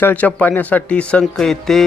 म्हैसाळच्या पाण्यासाठी संक येथे.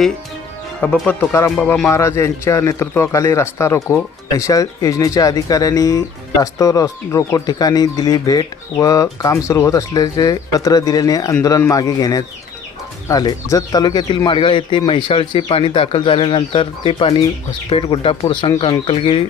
हबपत तुकाराम बाबा महाराज यांच्या नेतृत्वाखाली रस्ता रोको. म्हैसाळ योजनेच्या अधिकाऱ्यांनी रास्ता रोको ठिकाणी दिली भेट व काम सुरू होत असल्याचे पत्र दिल्याने आंदोलन मागे घेण्यात आले. जत तालुक्यातील माडगाळ येथे म्हैसाळचे पाणी दाखल झाल्यानंतर ते पाणी होसपेठ गुड्डापूर संक अंकलगिरी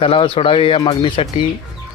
तलावात सोडावे या मागणीसाठी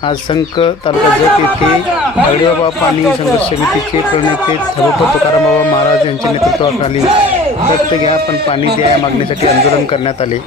आज संक तालुका जत येथे हळदीबाबा पाणी संघर्ष समितीचे प्रणेते थरोपत तुकारामबाबा महाराज यांच्या नेतृत्वाखाली दत्त घ्या पण पाणी द्या या मागणीसाठी आंदोलन करण्यात आले.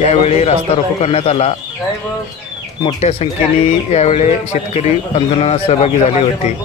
यावेळी रस्ता रोको करण्यात आला. मोठ्या संख्येने यावेळी शेतकरी आंदोलनात सहभागी झाले होते.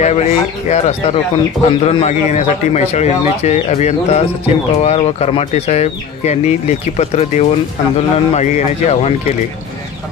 यावेळी या रस्ता रोखून आंदोलन मागे घेण्यासाठी म्हैसाळ योजनेचे अभियंता सचिन पवार व करमाटे साहेब यांनी लेखी पत्र देऊन आंदोलन मागे घेण्याचे आवाहन केले.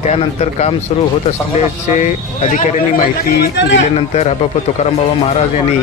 त्यानंतर काम सुरू होत असल्याचे अधिकाऱ्यांनी माहिती दिल्यानंतर हबाप तुकाराम बाबा महाराज यांनी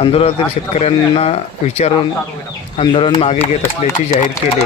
आंदोलनातील शेतकऱ्यांना विचारून आंदोलन मागे घेत असल्याचे जाहीर केले.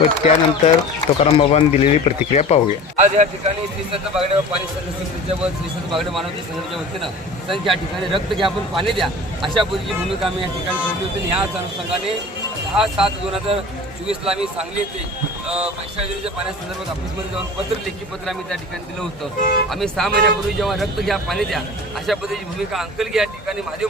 व त्यानंतर तुकाराम बाबांनी दिलेली प्रतिक्रिया पाहूया. आज या ठिकाणी श्रीसंत बागडे पाणी संघ व श्रीसंत बागडे मानवते संघाच्या वतीनं संघ या ठिकाणी रक्त घ्या आपण पाणी द्या अशा पद्धतीची भूमिका आम्ही या ठिकाणी ठेवली होती. आणि ह्याच अनुषंगाने दहा सात दोन हजार चोवीसला आम्ही सांगली येथे पैसा पाण्यासंदर्भात ऑफिसमध्ये जाऊन पत्र लेखी पत्र आम्ही त्या ठिकाणी दिलं होतं. आम्ही सहा महिन्यापूर्वी जेव्हा रक्त घ्या पाणी द्या अशा पद्धतीची भूमिका अंकलगी या ठिकाणी महादेव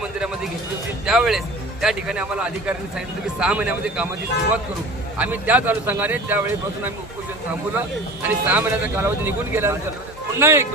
मंदिरामध्ये घेतली होती. त्यावेळेस त्या ठिकाणी आम्हाला अधिकाऱ्यांनी सांगितलं की सहा महिन्यामध्ये कामाची सुरुवात करू. आम्ही त्याच अनुषंगाने त्यावेळेपासून आम्ही उपोषण थांबवलं आणि सहा महिन्याचा कालावधी निघून गेल्यानंतर पुन्हा एक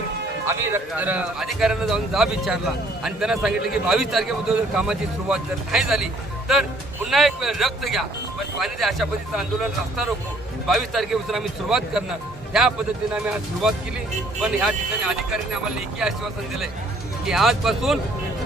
आम्ही र- अधिकाऱ्यांना जाऊन जाब विचारला आणि त्यांना सांगितलं की बावीस तारखेपासून जर कामाची सुरुवात जर नाही झाली तर पुन्हा एक वेळ रक्त घ्या. पण पाणी द्या अशा पद्धतीचं आंदोलन रस्ता रोखू बावीस तारखेपासून आम्ही सुरुवात करणार. त्या पद्धतीने आम्ही आज सुरुवात केली. पण ह्या ठिकाणी अधिकाऱ्यांनी आम्हाला लेखी आश्वासन दिलंय की आजपासून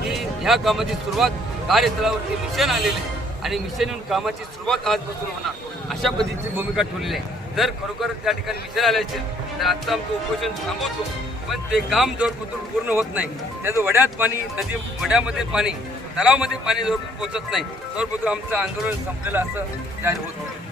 ही ह्या कामाची सुरुवात कार्यस्थळावरती मिशन आलेले आहे. आणि मिशन येऊन कामाची सुरुवात आजपासून होणार. अशा पद्धतीची भूमिका ठेवलेली आहे. जर खरोखर त्या ठिकाणी मिशन आले असेल तर आजचं आमचं उपोषण थांबवतो. पण ते काम जोर पूर्ण होत नाही. त्याचं वड्यात पाणी नदी वड्यामध्ये पाणी तलावामध्ये पाणी जोर पोचत नाही. जोर आमचं आंदोलन संपलेलं असं जाहीर होत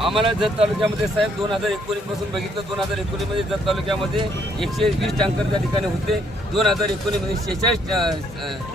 आम्हाला जत तालुक्यामध्ये साहेब दोन हजार एकोणीसपासून बघितलं दोन हजार एकोणीसमध्ये जत तालुक्यामध्ये एकशे वीस टँकर त्या ठिकाणी होते. दोन हजार एकोणीसमध्ये शेहेचाळीस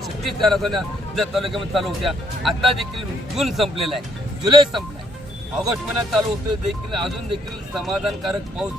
छत्तीस कारखान्या जत तालुक्यामध्ये चालू होत्या. आता देखील जून संपलेला आहे. जुलै संपला ऑगस्ट महिन्यात चालू होतं देखील अजून देखील समाधानकारक पाऊस